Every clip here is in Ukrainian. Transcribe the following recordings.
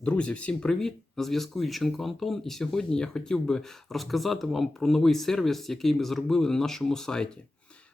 Друзі, всім привіт! На зв'язку Ільченко Антон. І сьогодні я хотів би розказати вам про новий сервіс, який ми зробили на нашому сайті.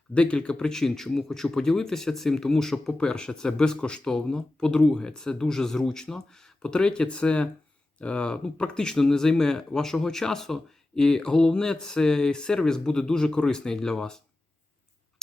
Декілька причин, чому хочу поділитися цим, тому що, по-перше, це безкоштовно. По-друге, це дуже зручно. По-третє, це е, ну, практично не займе вашого часу. І головне, цей сервіс буде дуже корисний для вас.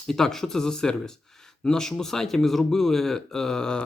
І так, що це за сервіс? На нашому сайті ми зробили е,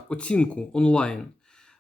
оцінку онлайн.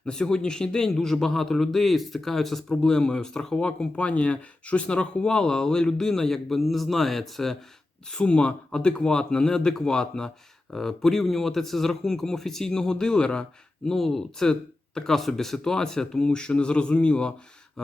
На сьогоднішній день дуже багато людей стикаються з проблемою. Страхова компанія щось нарахувала, але людина якби не знає, це сума адекватна, неадекватна. Е, Порівнювати це з рахунком офіційного дилера, ну це така собі ситуація, тому що незрозуміло, е,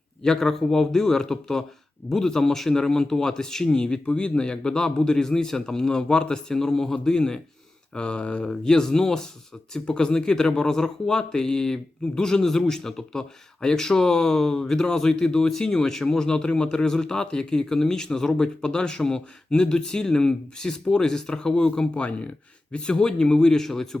як рахував дилер, тобто буде там машина ремонтуватись чи ні. Відповідно, якби да, буде різниця там на вартості нормогодини. Е, Є знос, ці показники треба розрахувати, і ну, дуже незручно. Тобто, а якщо відразу йти до оцінювача, можна отримати результат, який економічно зробить в подальшому недоцільним всі спори зі страховою компанією. Від сьогодні ми вирішили цю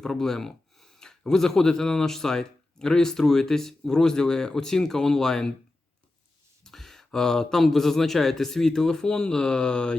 проблему. Ви заходите на наш сайт, реєструєтесь в розділі Оцінка онлайн. Е, Там ви зазначаєте свій телефон, е,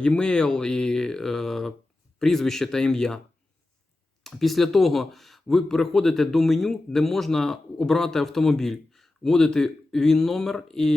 e-mail і прізвище та ім'я. Після того ви переходите до меню, де можна обрати автомобіль, вводите він номер і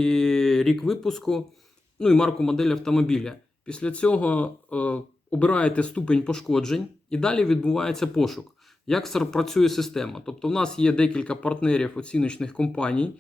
рік випуску, ну і марку модель автомобіля. Після цього е, обираєте ступень пошкоджень і далі відбувається пошук. Як працює система? Тобто, в нас є декілька партнерів оціночних компаній. Е,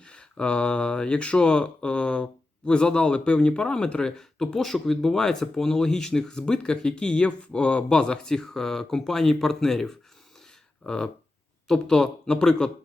якщо е, ви задали певні параметри, то пошук відбувається по аналогічних збитках, які є в е, базах цих е, компаній-партнерів. Е, Тобто, наприклад,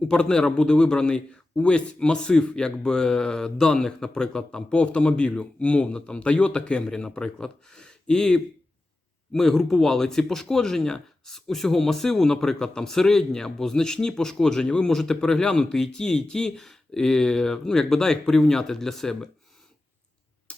у партнера буде вибраний увесь масив якби, даних, наприклад, там, по автомобілю, умовно, там, Toyota Camry, наприклад. І ми групували ці пошкодження з усього масиву, наприклад, там середні або значні пошкодження. Ви можете переглянути і ті, і ті, і, ну, якби да, їх порівняти для себе.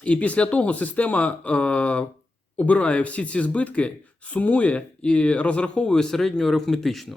І після того система е, обирає всі ці збитки, сумує і розраховує середню арифметичну.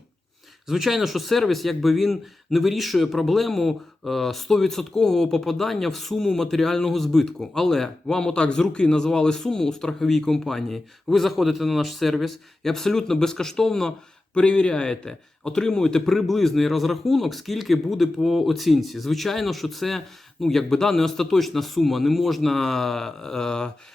Звичайно, що сервіс якби він не вирішує проблему е, 100% попадання в суму матеріального збитку. Але вам отак з руки назвали суму у страховій компанії. Ви заходите на наш сервіс і абсолютно безкоштовно перевіряєте, отримуєте приблизний розрахунок, скільки буде по оцінці. Звичайно, що це ну, якби, да, не остаточна сума, не можна. Е,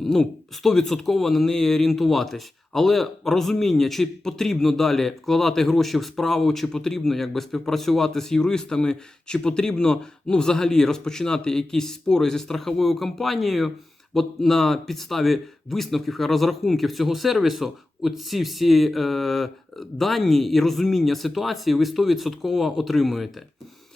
ну, 100% на неї орієнтуватись. Але розуміння, чи потрібно далі вкладати гроші в справу, чи потрібно якби співпрацювати з юристами, чи потрібно ну, взагалі розпочинати якісь спори зі страховою компанією. От на підставі висновків і розрахунків цього сервісу, оці всі е, дані і розуміння ситуації ви 100% отримуєте.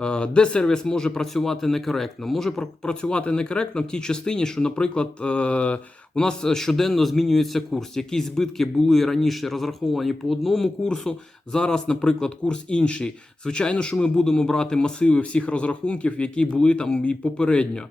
Е, Де сервіс може працювати некоректно? Може пр- працювати некоректно в тій частині, що, наприклад, е, у нас щоденно змінюється курс. Якісь збитки були раніше розраховані по одному курсу, зараз, наприклад, курс інший. Звичайно, що ми будемо брати масиви всіх розрахунків, які були там і попередньо.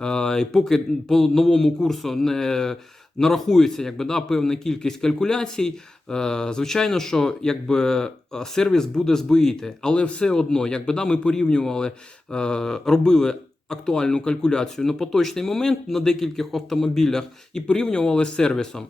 Е, І поки по новому курсу не нарахується якби, да, певна кількість калькуляцій, е, звичайно, що якби, е, сервіс буде збоїти. Але все одно, якби, да, ми порівнювали, робили актуальну калькуляцію на поточний момент на декількох автомобілях і порівнювали з сервісом.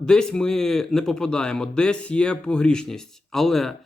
Десь ми не попадаємо, десь є погрішність. Але,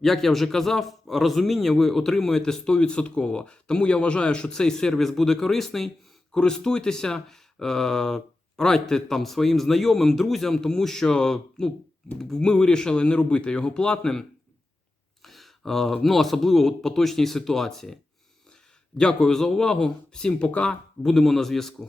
як я вже казав, розуміння ви отримуєте 100%. Тому я вважаю, що цей сервіс буде корисний. Користуйтеся, е, радьте там своїм знайомим, друзям, тому що ну, ми вирішили не робити його платним. Е, Ну, особливо в поточній ситуації. Дякую за увагу. Всім пока. Будемо на зв'язку.